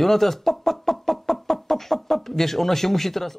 I ono teraz pap, pap, pap, pap, pap, pap, pap, pap, wiesz, ono się musi teraz